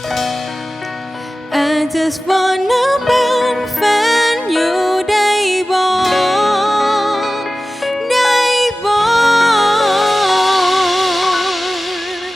I just wanna เป็นแฟนอยู่ได้บอกได้บอก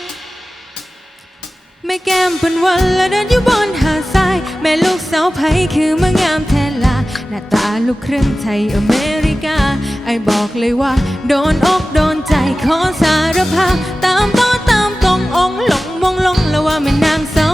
แม่แก้มเป็นวันและเดินอยู่บนหาดทราย แม่ลูกสาวไผคือมางามแทนลา หน้าตาลูกครึ่งไทยอเมริกา ไอบอกเลยว่า โดนอกโดนใจขอสารภาพตามต่อตามตรงองค์หลงมงลงแล้วว่าแม่นางสาว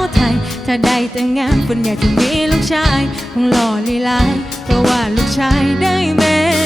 ถ้าได้แต่งงานคนอยากจะมีลูกชายคงหล่อลีลายเพราะว่าลูกชายได้แม่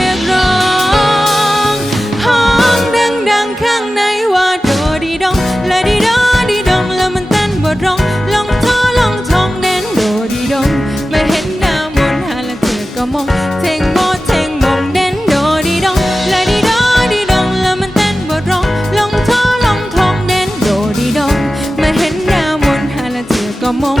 งเทงโมเทงมงเน้นโดดีดองและดีดอดีดองแล้วมันเต้นบทร้องลงท่อลงทองเน้นโดดีดองม่เห็นหน้ามนหาและเธอก็มง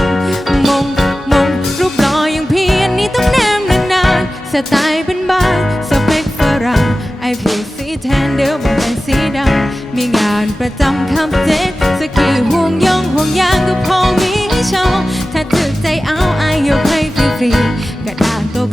มงมงรูปหล่ออย่างพี่อันนี้ต้องแนมนานๆสไตล์เป็นบ้านสเปคฝรั่งไอพีสีแทนเดิมบอกเป็นสีดำมีงานประจำคำเจ๊สกีห่วงยองห่วงยางก็พอมีให้ช่า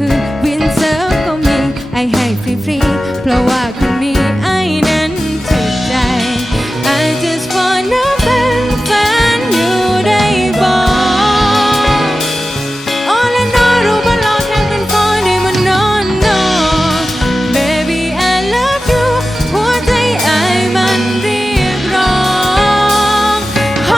าษโตขึ้น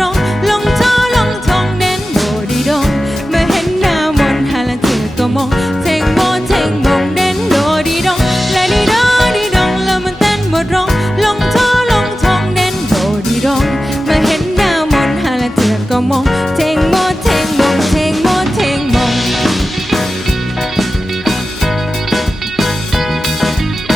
ร้องลงท่อ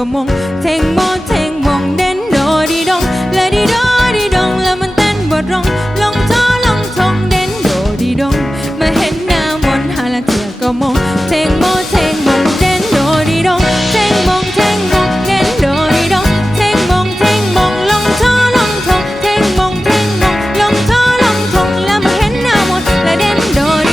ก็มงเทงโมเทงมงเด่นโดดีดองและดีดอดีดองแล้วมันเต้นบดร้องลงท้อลงทองเด่นโดดีดองมาเห็นหน้ามนต์หาและเธอก็มองเทงโม